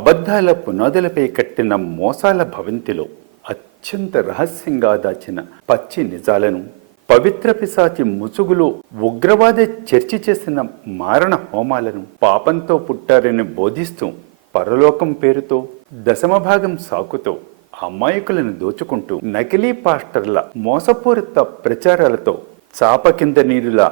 అబద్ధాల పునాదులపై కట్టిన మోసాల భవంతిలో అత్యంత రహస్యంగా దాచిన పచ్చి నిజాలను పవిత్ర పిశాచి ముసుగులో ఉగ్రవాద చర్చి చేసిన మారణ హోమాలను పాపంతో పుట్టారని బోధిస్తూ పరలోకం పేరుతో దశమభాగం సాకుతో అమాయకులను దోచుకుంటూ నకిలీ పాస్టర్ల మోసపూరిత ప్రచారాలతో చాప కింద నీరులా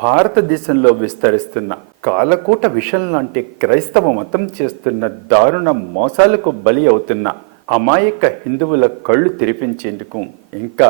భారతదేశంలో విస్తరిస్తున్న కాలకూట విషం లాంటి క్రైస్తవ మతం చేస్తున్న దారుణ మోసాలకు బలి అవుతున్న అమాయక హిందువుల కళ్ళు తెరిపించేందుకు ఇంకా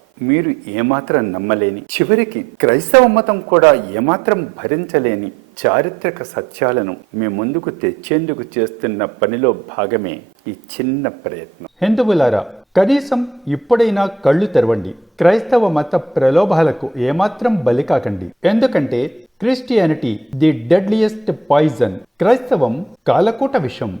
మీరు ఏమాత్రం నమ్మలేని చివరికి క్రైస్తవ మతం కూడా ఏమాత్రం భరించలేని చారిత్రక సత్యాలను మీ ముందుకు తెచ్చేందుకు చేస్తున్న పనిలో భాగమే ఈ చిన్న ప్రయత్నం. హిందువులారా కనీసం ఇప్పుడైనా కళ్ళు తెరవండి. క్రైస్తవ మత ప్రలోభాలకు ఏమాత్రం బలి కాకండి. ఎందుకంటే క్రిస్టియానిటీ ది డెడ్లియెస్ట్ పాయిజన్ క్రైస్తవం కాలకూట విషం.